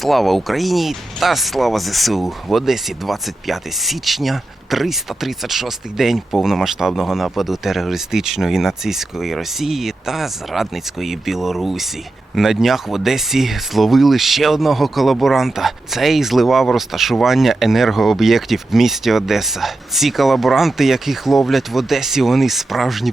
Слава Україні та слава ЗСУ! В Одесі 25 січня, 336-й день повномасштабного нападу терористичної нацистської Росії та зрадницької Білорусі. На днях в Одесі зловили ще одного колаборанта. Цей зливав розташування енергооб'єктів в місті Одеса. Ці колаборанти, яких ловлять в Одесі, вони справжні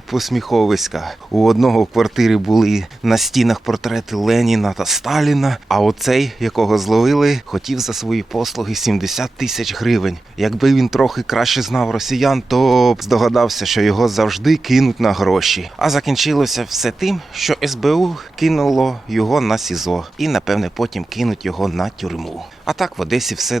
посміховиська. У одного в квартирі були на стінах портрети Леніна та Сталіна. А оцей, якого зловили, хотів за свої послуги 70 тисяч гривень. Якби він трохи краще знав росіян, то б здогадався, що його завжди кинуть на гроші. А закінчилося все тим, що СБУ кинуло його на СІЗО і, напевне, потім кинуть його на тюрму. А так в Одесі все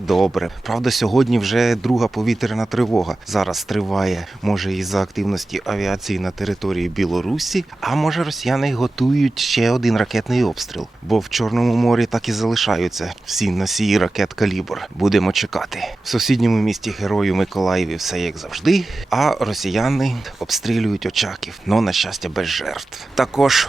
добре. Правда, сьогодні вже друга повітряна тривога. Зараз триває, може, із-за активності авіації на території Білорусі, а може росіяни готують ще один ракетний обстріл, бо в Чорному морі так і залишаються всі носії ракет калібр. Будемо чекати. В сусідньому місті Герою Миколаєві все як завжди. А росіяни обстрілюють Очаків, но на щастя без жертв. Також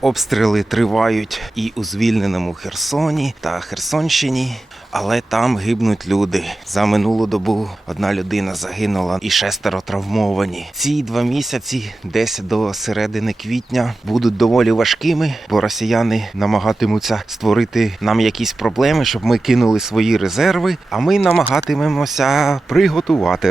обстріли тривають і у звільненому Херсоні та Херсонщині. Але там гибнуть люди. За минулу добу одна людина загинула і шестеро травмовані. Ці два місяці, десь до середини квітня, будуть доволі важкими, бо росіяни намагатимуться створити нам якісь проблеми, щоб ми кинули свої резерви. А ми намагатимемося приготувати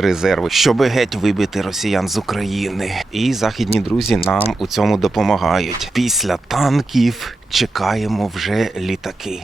резерви, щоб геть вибити росіян з України. І західні друзі нам у цьому допомагають. Після танків чекаємо вже літаки.